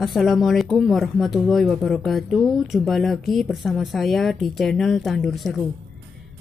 Assalamualaikum warahmatullahi wabarakatuh Jumpa lagi bersama saya di channel Tandur Seru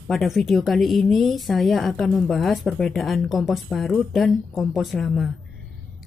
Pada video kali ini saya akan membahas perbedaan kompos baru dan kompos lama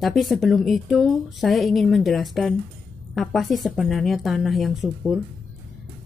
Tapi sebelum itu saya ingin menjelaskan Apa sih sebenarnya tanah yang subur?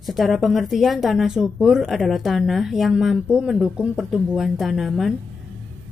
Secara pengertian tanah subur adalah tanah yang mampu mendukung pertumbuhan tanaman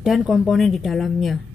dan komponen di dalamnya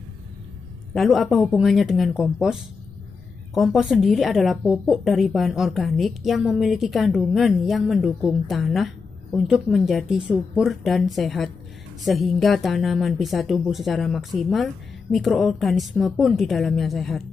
Lalu apa hubungannya dengan kompos? Kompos sendiri adalah pupuk dari bahan organik yang memiliki kandungan yang mendukung tanah untuk menjadi subur dan sehat, sehingga tanaman bisa tumbuh secara maksimal, mikroorganisme pun di dalamnya sehat.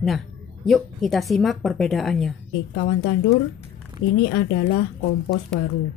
Nah, yuk kita simak perbedaannya. Oke, kawan tandur, ini adalah kompos baru.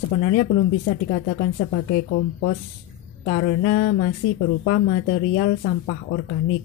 Sebenarnya belum bisa dikatakan sebagai kompos karena masih berupa material sampah organik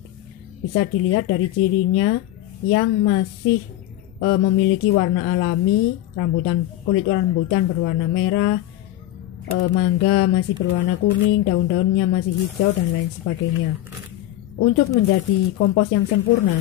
bisa dilihat dari cirinya yang masih e, memiliki warna alami, rambutan kulit rambutan berwarna merah, e, mangga masih berwarna kuning, daun-daunnya masih hijau dan lain sebagainya. Untuk menjadi kompos yang sempurna,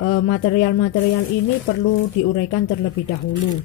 e, material-material ini perlu diuraikan terlebih dahulu,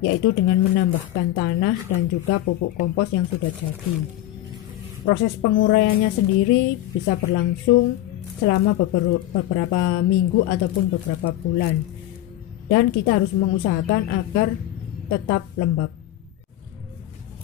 yaitu dengan menambahkan tanah dan juga pupuk kompos yang sudah jadi. Proses penguraiannya sendiri bisa berlangsung selama beberapa minggu ataupun beberapa bulan. Dan kita harus mengusahakan agar tetap lembab.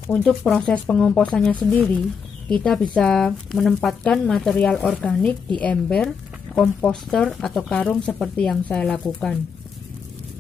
Untuk proses pengomposannya sendiri kita bisa menempatkan material organik di ember komposter atau karung seperti yang saya lakukan.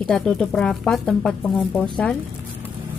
Kita tutup rapat tempat pengomposan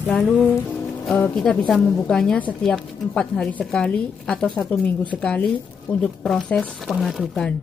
lalu Eh, kita bisa membukanya setiap empat hari sekali atau satu minggu sekali untuk proses pengadukan.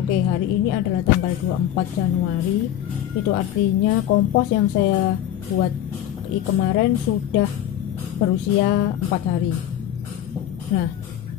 Oke, hari ini adalah tanggal 24 Januari. Itu artinya kompos yang saya buat kemarin sudah berusia empat hari. Nah,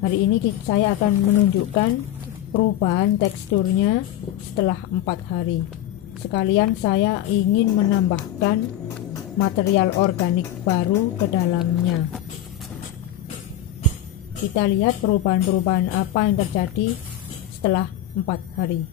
hari ini saya akan menunjukkan perubahan teksturnya setelah empat hari. Sekalian saya ingin menambahkan material organik baru ke dalamnya. Kita lihat perubahan-perubahan apa yang terjadi setelah empat hari.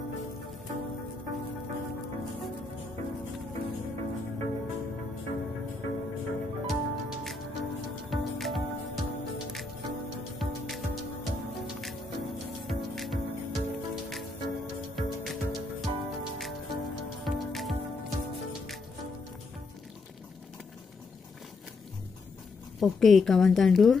Oke kawan tandur.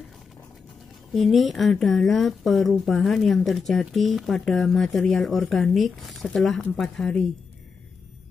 Ini adalah perubahan yang terjadi pada material organik setelah empat hari.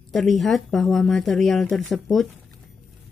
Terlihat bahwa material tersebut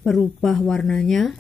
berubah warnanya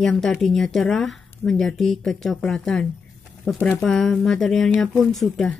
yang tadinya cerah menjadi kecoklatan. Beberapa materialnya pun sudah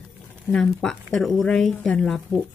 nampak terurai dan lapuk.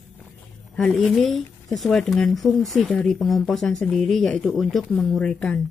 Hal ini sesuai dengan fungsi dari pengomposan sendiri yaitu untuk menguraikan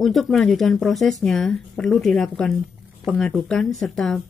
untuk melanjutkan prosesnya, perlu dilakukan pengadukan serta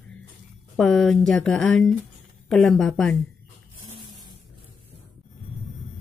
penjagaan kelembapan.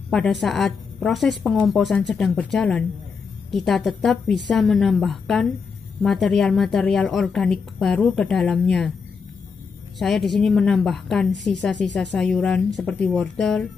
Pada saat proses pengomposan sedang berjalan, kita tetap bisa menambahkan material-material organik baru ke dalamnya. Saya di sini menambahkan sisa-sisa sayuran seperti wortel,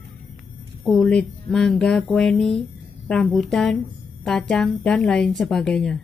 kulit mangga, kueni, rambutan, kacang, dan lain sebagainya.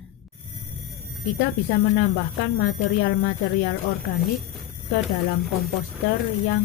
Kita bisa menambahkan material-material organik ke dalam komposter yang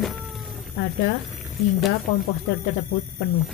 ada hingga komposter tersebut penuh.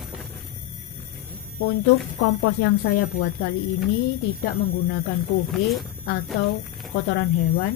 Untuk kompos yang saya buat kali ini tidak menggunakan kuhe atau kotoran hewan.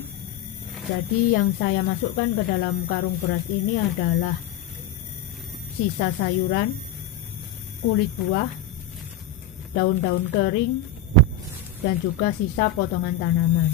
Jadi yang saya masukkan ke dalam karung beras ini adalah sisa sayuran, kulit buah, daun-daun kering, dan juga sisa potongan tanaman.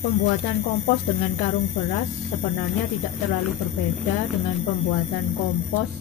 Pembuatan kompos dengan karung beras sebenarnya tidak terlalu berbeda dengan pembuatan kompos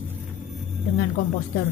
dengan komposter.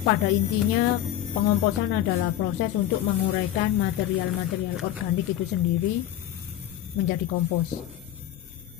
Pada intinya, pengomposan adalah proses untuk menguraikan material-material organik itu sendiri menjadi kompos.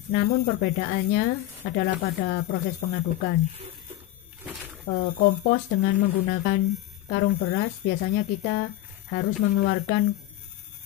Namun perbedaannya adalah pada proses pengadukan. E, kompos dengan menggunakan karung beras biasanya kita harus mengeluarkan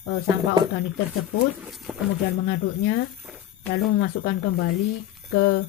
e, sampah organik tersebut kemudian mengaduknya lalu memasukkan kembali ke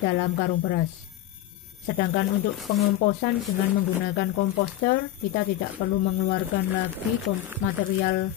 dalam karung beras sedangkan untuk pengomposan dengan menggunakan komposter kita tidak perlu mengeluarkan lagi material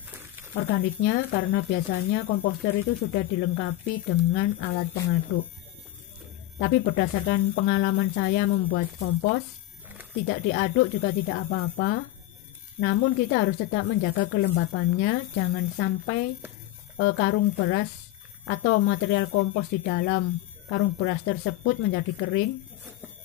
organiknya karena biasanya komposter itu sudah dilengkapi dengan alat pengaduk tapi berdasarkan pengalaman saya membuat kompos tidak diaduk juga tidak apa-apa namun kita harus tetap menjaga kelembapannya jangan sampai e, karung beras atau material kompos di dalam karung beras tersebut menjadi kering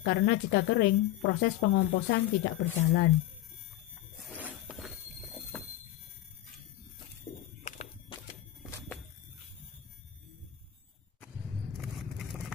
karena jika kering, proses pengomposan tidak berjalan.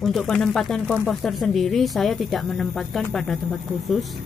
Untuk penempatan komposter sendiri, saya tidak menempatkan pada tempat khusus.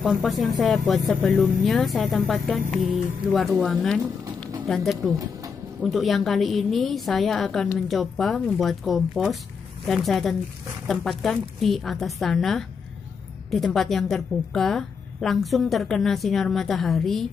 Kompos yang saya buat sebelumnya, saya tempatkan di luar ruangan dan teduh. Untuk yang kali ini, saya akan mencoba membuat kompos dan saya tempatkan di atas tanah di tempat yang terbuka langsung terkena sinar matahari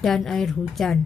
dan air hujan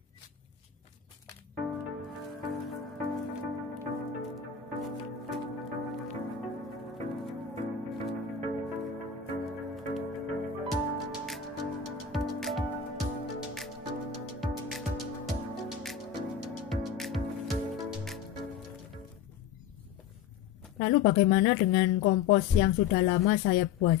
Lalu bagaimana dengan kompos yang sudah lama saya buat?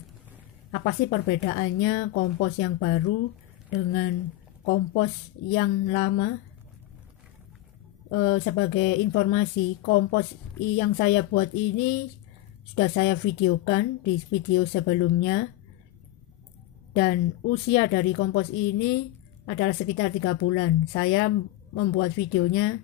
Apa sih perbedaannya kompos yang baru dengan kompos yang lama? E, sebagai informasi, kompos yang saya buat ini sudah saya videokan di video sebelumnya dan usia dari kompos ini adalah sekitar tiga bulan. Saya membuat videonya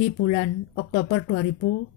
di bulan Oktober 2019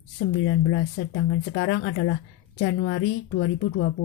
sedangkan sekarang adalah Januari 2020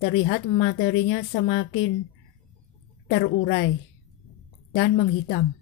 terlihat materinya semakin terurai dan menghitam.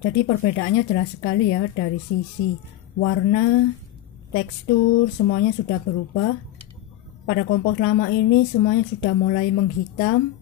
Jadi perbedaannya jelas sekali ya dari sisi warna tekstur semuanya sudah berubah. Pada kompos lama ini semuanya sudah mulai menghitam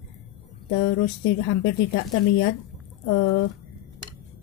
terus hampir tidak terlihat uh,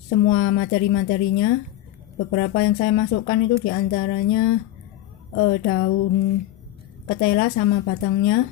semua materi-materinya. Beberapa yang saya masukkan itu di antaranya uh, daun ketela sama batangnya.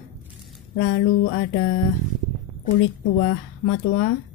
Lalu ada kulit buah matua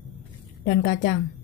dan kacang.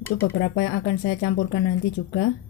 Itu beberapa yang akan saya campurkan nanti juga.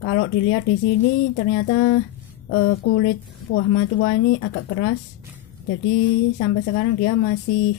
Kalau dilihat di sini ternyata uh, kulit buah matua ini agak keras. Jadi sampai sekarang dia masih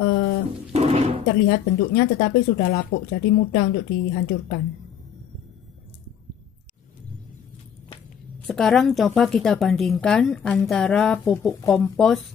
uh, terlihat bentuknya tetapi sudah lapuk jadi mudah untuk dihancurkan. Sekarang coba kita bandingkan antara pupuk kompos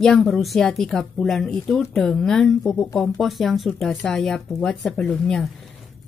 yang berusia tiga bulan itu dengan pupuk kompos yang sudah saya buat sebelumnya.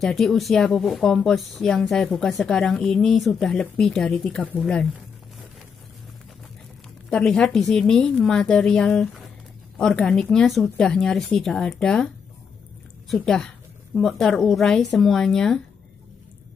Jadi usia pupuk kompos yang saya buka sekarang ini sudah lebih dari tiga bulan. Terlihat di sini material organiknya sudah nyaris tidak ada sudah terurai semuanya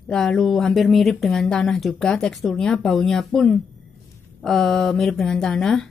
lalu hampir mirip dengan tanah juga teksturnya baunya pun e, mirip dengan tanah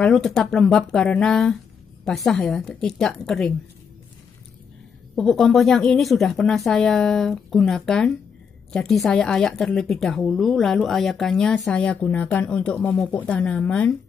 lalu tetap lembab karena basah ya tidak kering. Pupuk kompos yang ini sudah pernah saya gunakan jadi saya ayak terlebih dahulu lalu ayakannya saya gunakan untuk memupuk tanaman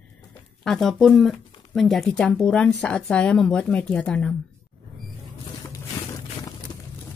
ataupun menjadi campuran saat saya membuat media tanam.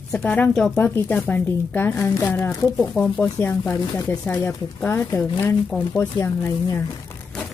Sekarang coba kita bandingkan antara pupuk kompos yang baru saja saya buka dengan kompos yang lainnya.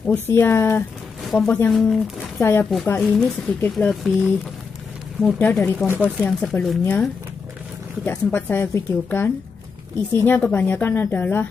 Usia kompos yang saya buka ini sedikit lebih muda dari kompos yang sebelumnya. Tidak sempat saya videokan. Isinya kebanyakan adalah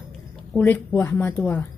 kulit buah matua.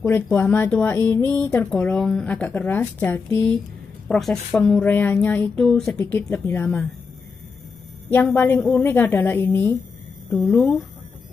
Kulit buah matua ini tergolong agak keras, jadi proses penguraiannya itu sedikit lebih lama. Yang paling unik adalah ini, dulu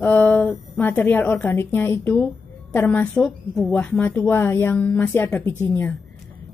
eh, material organiknya itu termasuk buah matua yang masih ada bijinya.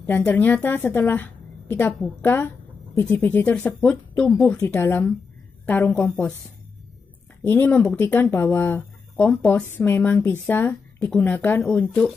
Dan ternyata setelah kita buka, biji-biji tersebut tumbuh di dalam karung kompos. Ini membuktikan bahwa kompos memang bisa digunakan untuk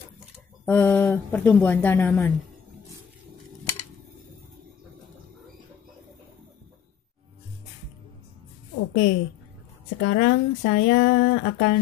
uh, pertumbuhan tanaman. Oke, sekarang saya akan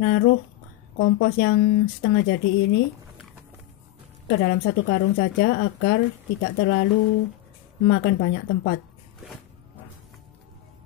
menaruh kompos yang setengah jadi ini ke dalam satu karung saja agar tidak terlalu memakan banyak tempat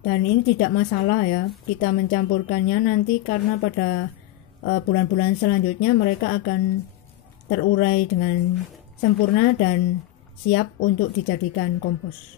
dan ini tidak masalah ya kita mencampurkannya nanti karena pada eh, bulan-bulan uh, selanjutnya mereka akan terurai dengan sempurna dan siap untuk dijadikan kompos.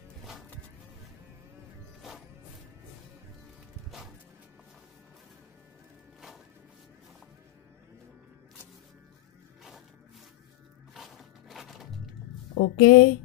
Oke,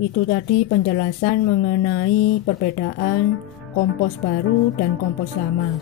itu tadi penjelasan mengenai perbedaan kompos baru dan kompos lama.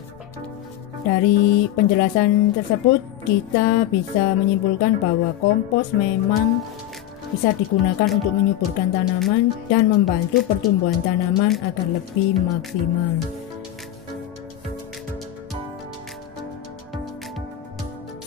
Dari penjelasan tersebut, kita bisa menyimpulkan bahwa kompos memang bisa digunakan untuk menyuburkan tanaman dan membantu pertumbuhan tanaman agar lebih maksimal.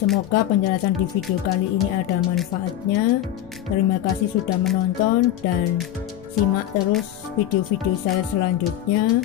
Semoga penjelasan di video kali ini ada manfaatnya. Terima kasih sudah menonton dan simak terus video-video saya selanjutnya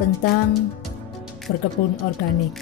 tentang berkebun organik.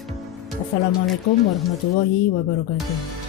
Assalamualaikum warahmatullahi wabarakatuh.